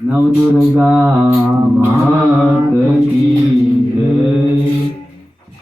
नवदुर्गा मात की जय।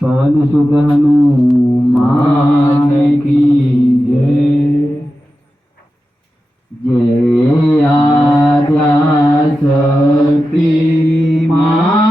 पवन सुख हनुमान की जय जय आद्या शक्ति माँ।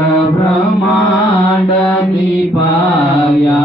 ब्रह्माण्डनिपाया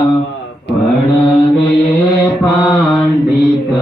पडवे पाण्डित ॐ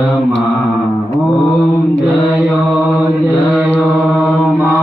जयो जयो मा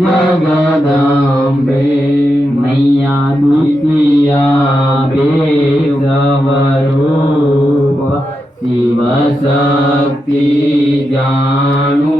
जगदम्बे। मैया दीत्यावरो शिवशक्ति जानु।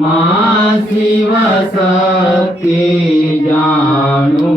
मा शिवशक्ति जाणु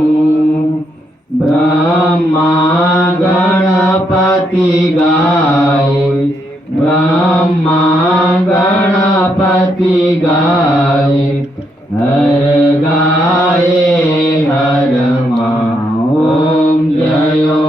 ब्रह्मा गणपति गाय ब्रह्मा गणपति गाय हर गाय हर ओम जयो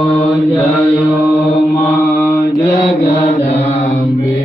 जयो मा। जगदम्बे।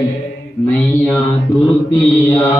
मैया तृतीया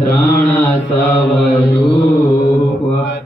त्रण स्वरूप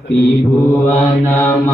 ત્રિભુવનમાં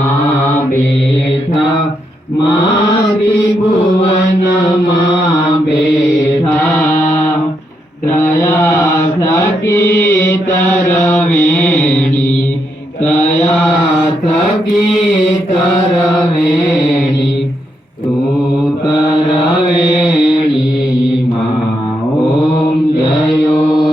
બેઠા મા ત્રિભુવનમાં બેઠા દયા થકી તરવેણી દયા થકી તરવેણી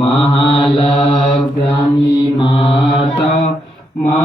महालक्ष्मी माता मा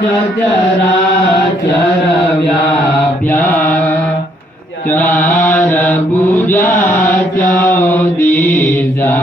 चराचर व्याप्या चार भुजा चौदीजा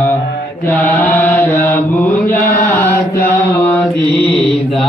चार भुजा चौदीजा,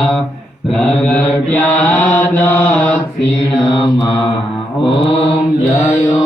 प्रगट्या दक्षिणमा। ॐ जयो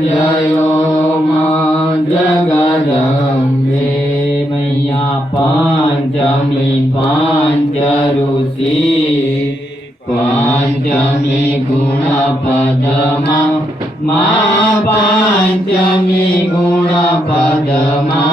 जयो मा मैया पाञ्चमी पाञ्चरुषि पाञ्चमी गुणपदमा मा पाञ्चमी गुणपदमा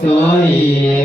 सोये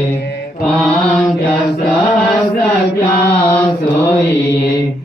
पाञ्च सहस्रजा सोये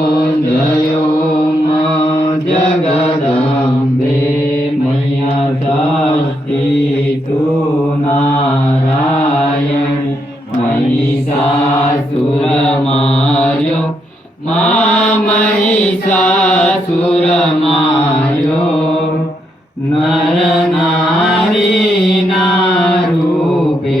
नारूपे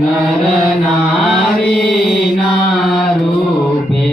नर नारी नारूपे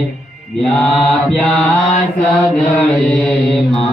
व्याप्या सदळे मा।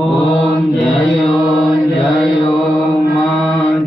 ॐ जयो जयो मा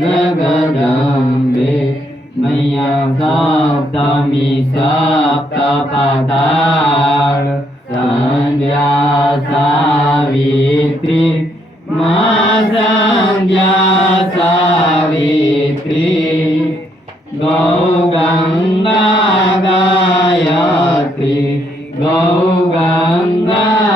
जगदम्बे मैया सप्तपदाळ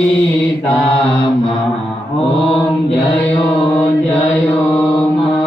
गीता मा ॐ जयो जयो मा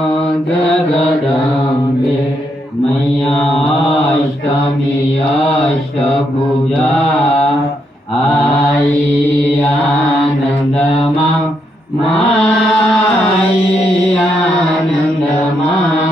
जगदम्बे। मैया अष्टमी अष्टभुजा। आई आनन्दमा। माई आनन्दमा।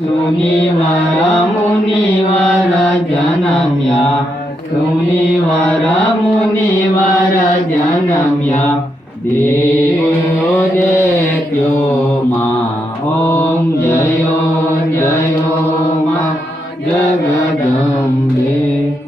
सुनिवर, मुनिवर, जनम्या। મુનિવર મુનિવર જનમ્યા. દેવો દેત્યો મા, ઓમ જયો જયો મા. જગદંબે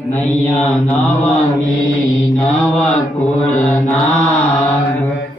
નૈયા નવમી, નવ કુળના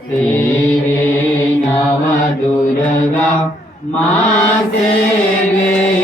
સેવે નવ દુર્ગા મા સેવે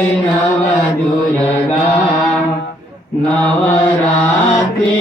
नवरात्रि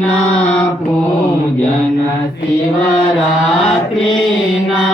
ना पूजन शिवरात्रि ना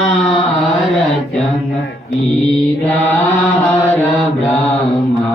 अर्चन ईराहर ब्रह्मा।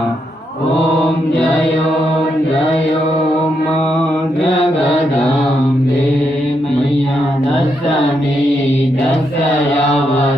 ॐ जयो जयो मा जगदम्बे मैया दशमी दशयावतार।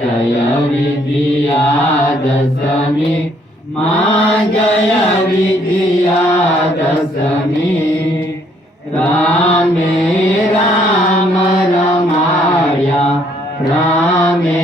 जय विद्या दशमी મા જય વિજયા દશમી રામે રામ રમાયા રામે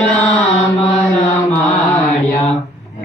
રામ રમાયા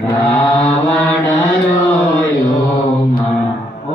રાવણ રોયો માં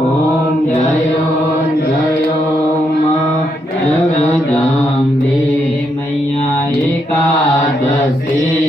ઓમ જયો જયો માં જગદંબે મૈયા એકાદશી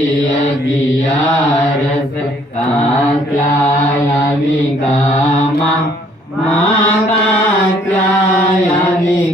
कात्यायनि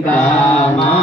कामा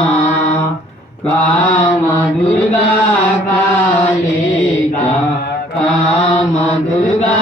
काम दुर्गा कालिका काम दुर्गा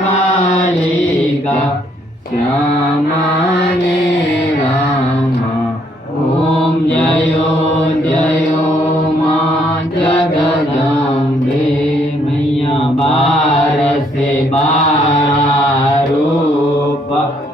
कालिका श्यामाने राम ॐ जयो जयो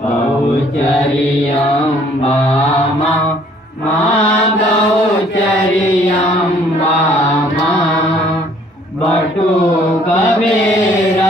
गौचरम्ब मा गौचरम् बा बटु कबेरवसोये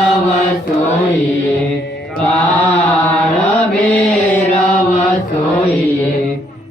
कारवसो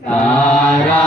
तारा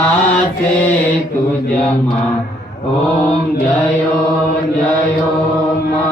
तु तमा ॐ जयो जयो मा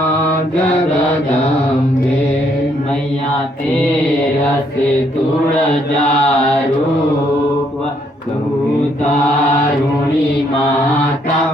जगदम्बे। ત્યાં તે રસ તુળજારૂપ તું તારુણી માતા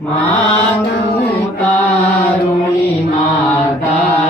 માતા તારુણી માતા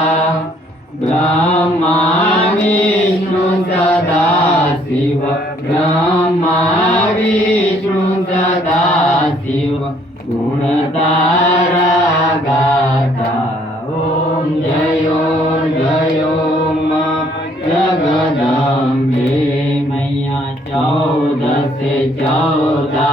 से चौदह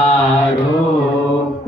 रूप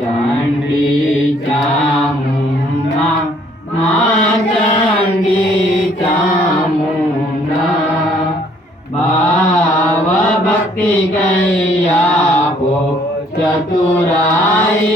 चण्डी चामुण्डा माँ चण्डी चामुण्डा भाव भक्ति कैया भो चतुराई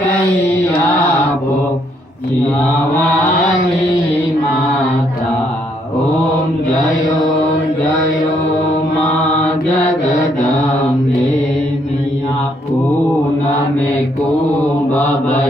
कैया भो जियावाणी माता ॐ जयो जयो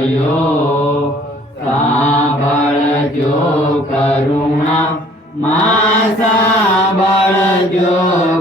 કર્યો સાંભળજો કરુણા, મા સાંભળજો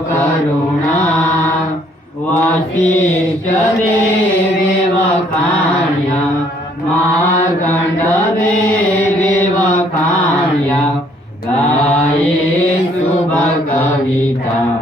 કરુણા. વશિષ્ઠ દેવે વખાણ્યા મા ગંડ દેવે વખાણ્યા. ગાયે શુભ કવિતા,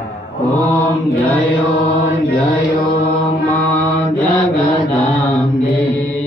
ઓમ જયો જયો મા જગદાંબે.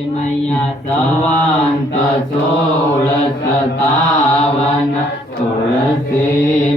सवान्त सोळ सतावन सोळसे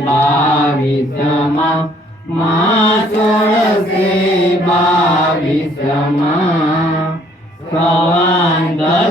बावीसमा। मा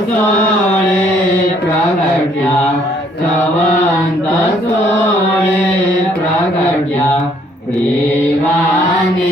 सोळे प्रगट्या सवन्त सोळे प्रगट्या देवाने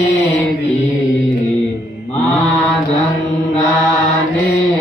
गिरे मा गङ्गाने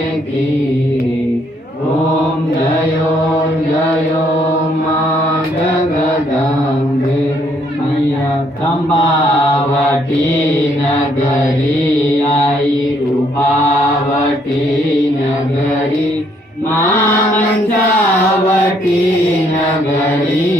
वावरी आई रुपावटी नगरी मामंजावटी नगरी.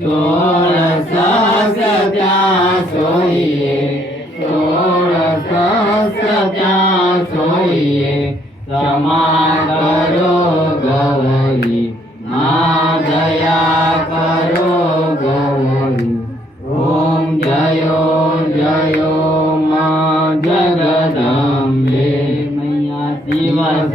सोळसहस त्या सोये सोळसहस त्या सोये समागर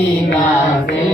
કોઈ ગાશે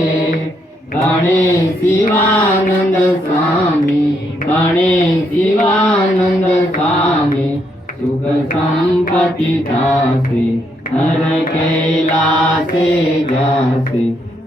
ગણેશ શિવાનંદ સ્વામી ગણેશ શિવાનંદ સ્વામી સુખ સંપત્તિ થશે હર કૈલાસે જશે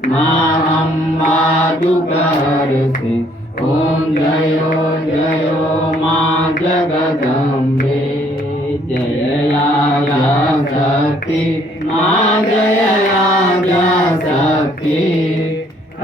મા અંબા દુઃખ હરશે ઓમ જયો જયો મા જગદંબે જય આદ્યા શક્તિ जया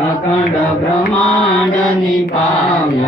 अखण्ड ब्रह्माण्ड निपाय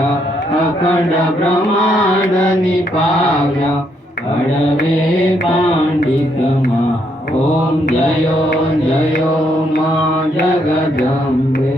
अखण्ड ब्रह्माण्डनि पाव्ये पाण्डिक मा ॐ जयो जयो मा जगदम्बे।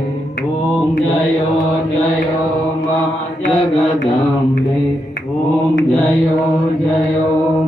ॐ जयो जयो मा जगदम्बे। ॐ जयो जयो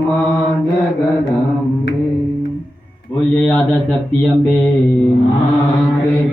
बोलिए आदर शक्ति अम्बे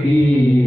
की